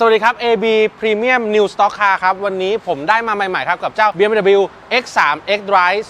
สวัสดีครับ AB Premium New Stock Car ครับ วันนี้ผมได้มาใหม่ ๆ ครับ กับเจ้า BMW X3 X Drive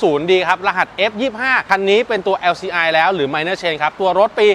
20D ครับ รหัส F25 คันนี้เป็นตัว LCI แล้วหรือ Minor Change ครับ ตัวรถปี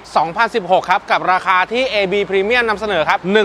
2016 ครับ กับราคาที่ AB Premium นำเสนอครับ1 2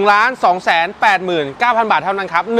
8 9 0 0 0 บาทเท่านั้นครับ1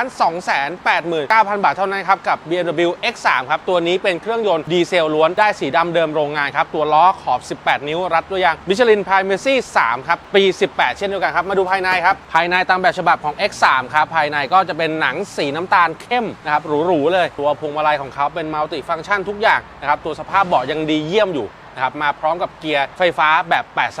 2 8 9 0 0 0 บาทเท่านั้นครับ กับ BMW X3 ครับ ตัวนี้เป็นเครื่องยนต์ดีเซลล้วนได้สีดำเดิมโรงงานครับ ตัวล้อขอบ 18 นิ้วรัดด้วยยาง Michelin Primacy 3ครับ ปี 18 เช่นเดียวกันครับ มาดูภายในครับ ภายในตามแบบฉบับของ X3 ครับ ภายในก็จะเป็นหนังสีน้ำตาลเข้มนะครับหรูๆเลยตัวพวงมาลัยของเขาเป็นมัลติฟังก์ชันทุกอย่างนะครับตัวสภาพเบาะยังดีเยี่ยมอยู่ นะครับมาพร้อมกับเกียร์ไฟฟ้าแบบ 8 ส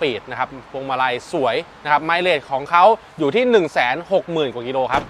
ปีดนะครับพวงมาลัยสวยนะครับไมเลจของเขาอยู่ที่ 160,000 กว่ากิโลครับ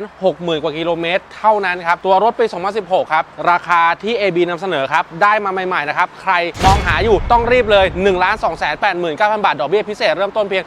160,000 กว่ากิโลเมตร เท่านั้นครับ ตัวรถปี 2016 ครับ ราคาที่ AB นำเสนอครับ ได้มาใหม่ๆนะครับ ใครมองหาอยู่ต้องรีบเลย 1 2 8 9 0 0 0 บาท ดอกเบี้ยพิเศษเริ่มต้นเพียง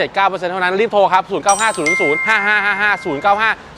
2.79%เท่านั้น รีบโทรครับ 0950055555 095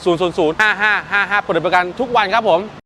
000 5555เปิดบริการทุกวันครับผม